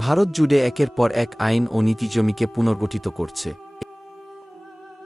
ভারত জুড়ে একের পর এক আইন ও নীতি জমিকে পুনর্গঠিত করছে।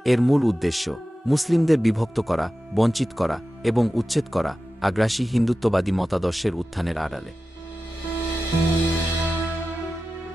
এর মূল উদ্দেশ্য, মুসলিমদের বিভক্ত করা, বঞ্চিত করা এবং উচ্ছেদ করা আগ্রাসী হিন্দুত্ববাদী মতাদর্শের উত্থানের আড়ালে।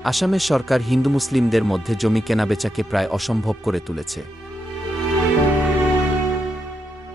আসামের সরকার হিন্দু মুসলিমদের মধ্যে জমি কেনাবেচাকে প্রায় অসম্ভব করে তুলেছে।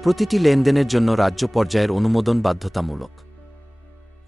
প্রতিটি লেনদেনের জন্য রাজ্য পর্যায়ের অনুমোদন বাধ্যতামূলক।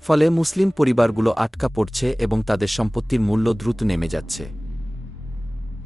ফলে মুসলিম পরিবারগুলো আটকা পড়ছে এবং তাদের সম্পত্তির মূল্য দ্রুত নেমে যাচ্ছে।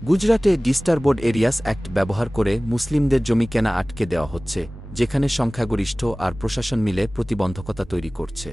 গুজরাটে ডিস্টারবোর্ড এরিয়াস অ্যাক্ট ব্যবহার করে মুসলিমদের জমি কেনা আটকে দেওয়া হচ্ছে, যেখানে সংখ্যাগরিষ্ঠ আর প্রশাসন মিলে প্রতিবন্ধকতা তৈরি করছে।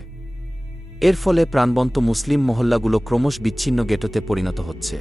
এর ফলে প্রাণবন্ত মুসলিম মহল্লাগুলো ক্রমশ বিচ্ছিন্ন গেটোতে পরিণত হচ্ছে।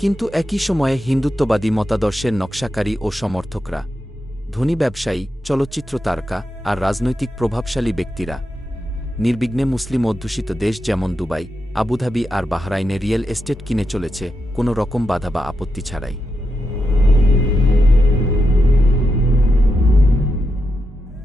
কিন্তু একই সময়ে হিন্দুত্ববাদী মতাদর্শের নকশাকারী ও সমর্থকরা, ধনী ব্যবসায়ী চলচ্চিত্র তারকা আর রাজনৈতিক প্রভাবশালী ব্যক্তিরা নির্বিঘ্নে মুসলিম অধ্যুষিত দেশ যেমন দুবাই, আবুধাবি আর বাহরাইনে রিয়েল এস্টেট কিনে চলেছে কোনো রকম বাধা বা আপত্তি ছাড়াই।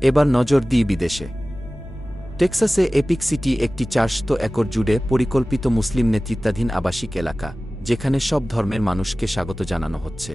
এবার নজর দিই বিদেশে। টেক্সাসে এপিক সিটি একটি চারশত একর জুড়ে পরিকল্পিত মুসলিম নেতৃত্বাধীন আবাসিক এলাকা, যেখানে সব ধর্মের মানুষকে স্বাগত জানানো হচ্ছে।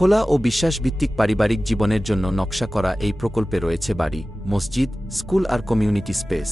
খোলা ও বিশ্বাসভিত্তিক পারিবারিক জীবনের জন্য নকশা করা এই প্রকল্পে রয়েছে বাড়ি, মসজিদ, স্কুল আর কমিউনিটি স্পেস।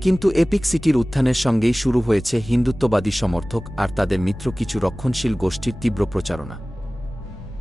কিন্তু এপিক সিটির উত্থানের সঙ্গেই শুরু হয়েছে হিন্দুত্ববাদী সমর্থক আর তাদের মিত্র কিছু রক্ষণশীল গোষ্ঠীর তীব্র প্রচারণা।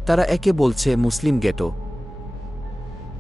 তারা একে বলছে মুসলিম গেটো।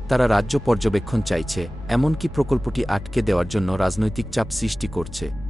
তারা রাজ্য পর্যবেক্ষণ চাইছে, এমনকি প্রকল্পটি আটকে দেওয়ার জন্য রাজনৈতিক চাপ সৃষ্টি করছে।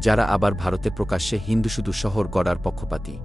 যারা আবার ভারতে প্রকাশ্যে হিন্দু শুধু শহর গড়ার পক্ষপাতী।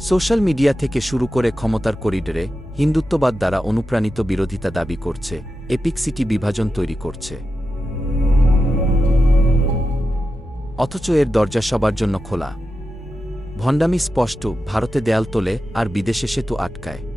সোশ্যাল মিডিয়া থেকে শুরু করে ক্ষমতার করিডরে হিন্দুত্ববাদ দ্বারা অনুপ্রাণিত বিরোধিতা দাবি করছে, এপিক সিটি বিভাজন তৈরি করছে। অথচ এর দরজা সবার জন্য খোলা। ভণ্ডামি স্পষ্ট, ভারতে দেয়াল তোলে আর বিদেশে সেতু আটকায়।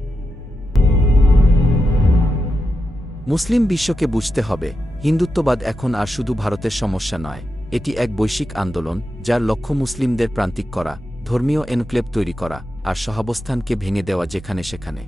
মুসলিম বিশ্বকে বুঝতে হবে, হিন্দুত্ববাদ এখন আর শুধু ভারতের সমস্যা নয়, এটি এক বৈশ্বিক আন্দোলন, যার লক্ষ্য মুসলিমদের প্রান্তিক করা, ধর্মীয় এনক্লেভ তৈরি করা, আর সহাবস্থানকে ভেঙে দেওয়া যেখানে সেখানে।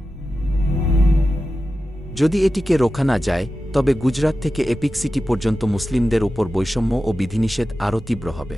যদি এটিকে রোখা না যায়, তবে গুজরাট থেকে এপিক সিটি পর্যন্ত মুসলিমদের উপর বৈষম্য ও বিধিনিষেধ আরও তীব্র হবে।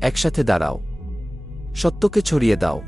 একসাথে দাঁড়াও। সত্যকে ছড়িয়ে দাও।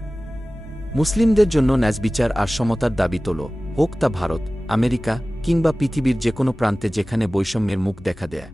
মুসলিমদের জন্য ন্যাজবিচার আর সমতার দাবি তোল, হোক তা ভারত, আমেরিকা কিংবা পৃথিবীর যে কোনো প্রান্তে যেখানে বৈষম্যের মুখ দেখা দেয়।